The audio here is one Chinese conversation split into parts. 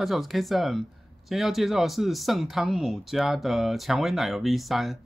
大家好，我是 KSM，今天要介绍的是圣汤姆家的蔷薇奶油 V 三，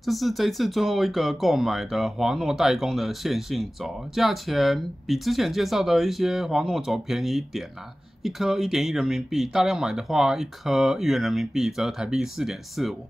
这是这一次最后一个购买的华诺代工的线性轴，价钱比之前介绍的一些华诺轴便宜一点啦，一颗一点一人民币，大量买的话一颗一元人民币折台币四点四五，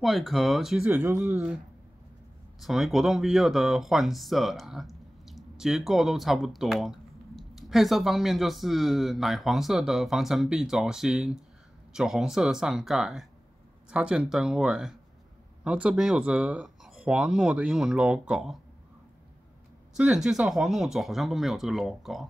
外壳其实也就是成为果冻 V 二的换色啦，结构都差不多。配色方面就是奶黄色的防尘壁轴心，酒红色的上盖，插件灯位，然后这边有着华诺的英文 logo。之前介绍华诺轴好像都没有这个 logo。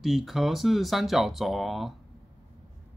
底壳是三角轴，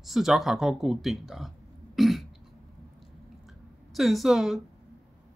四角卡扣固定的。这颜色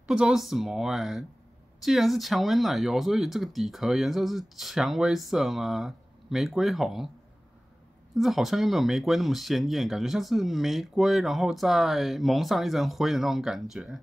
不知道是什么哎。既然是蔷薇奶油，所以这个底壳颜色是蔷薇色吗？玫瑰红，但是好像又没有玫瑰那么鲜艳，感觉像是玫瑰，然后再蒙上一层灰的那种感觉。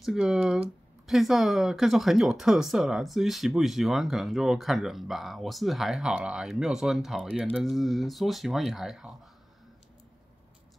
这个配色可以说很有特色啦，至于喜不喜欢，可能就看人吧。我是还好啦，也没有说很讨厌，但是说喜欢也还好。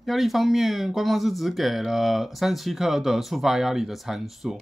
压力方面，官方是只给了三十七克的触发压力的参数，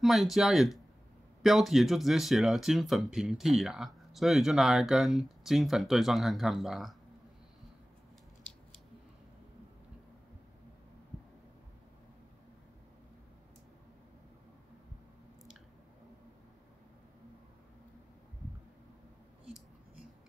卖家也标题也就直接写了金粉平替啦，所以就拿来跟金粉对撞看看吧。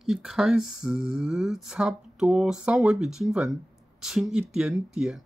一开始差不多，稍微比金粉。轻一点点，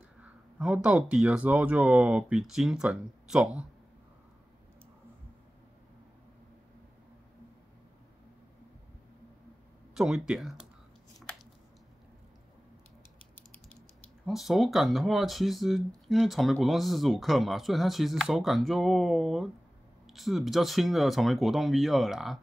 然后到底的时候就比金粉重，重一点。然后手感的话，其实因为草莓果冻是四十五克嘛，所以它其实手感就是比较轻的草莓果冻 V 二啦。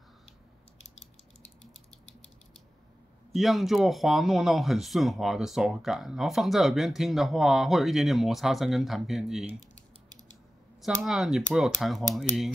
一样就滑糯那种很顺滑的手感，然后放在耳边听的话，会有一点点摩擦声跟弹片音，这样按也不会有弹簧音。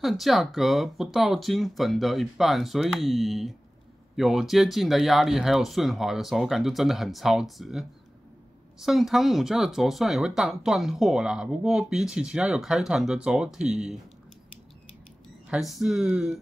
它的价格不到金粉的一半，所以有接近的压力，还有顺滑的手感，就真的很超值。圣汤姆家的轴虽然也会断断货啦，不过比起其他有开团的轴体，还是。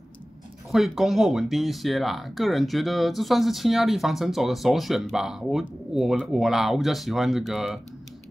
会供货稳定一些啦，个人觉得这算是轻压力防尘轴的首选吧。我我我啦，我比较喜欢这个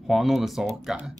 华诺的手感。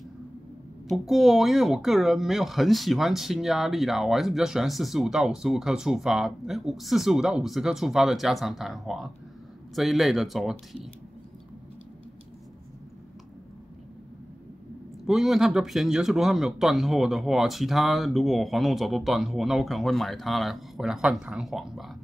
不过因为我个人没有很喜欢轻压力啦，我还是比较喜欢四十五到五十五克触发，哎，五四十五到五十克触发的加长弹簧这一类的轴体。不过因为它比较便宜，而且如果它没有断货的话，其他如果华诺轴都断货，那我可能会买它来回来换弹簧吧。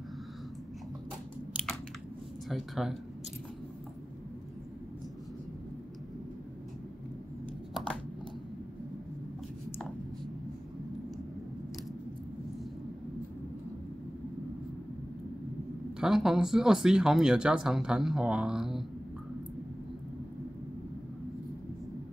拆开，弹簧是二十一毫米的加长弹簧。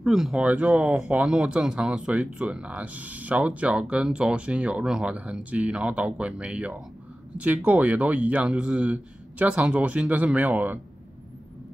润滑就华诺正常的水准啊，小脚跟轴心有润滑的痕迹，然后导轨没有，结构也都一样，就是加长轴心，但是没有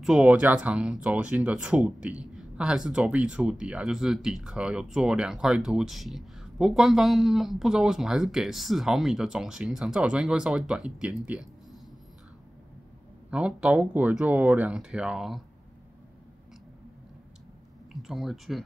做加长轴心的触底，它还是轴壁触底啊，就是底壳有做两块凸起。不过官方不知道为什么还是给四毫米的总行程，照我说应该会稍微短一点点。然后导轨就两条。装回去。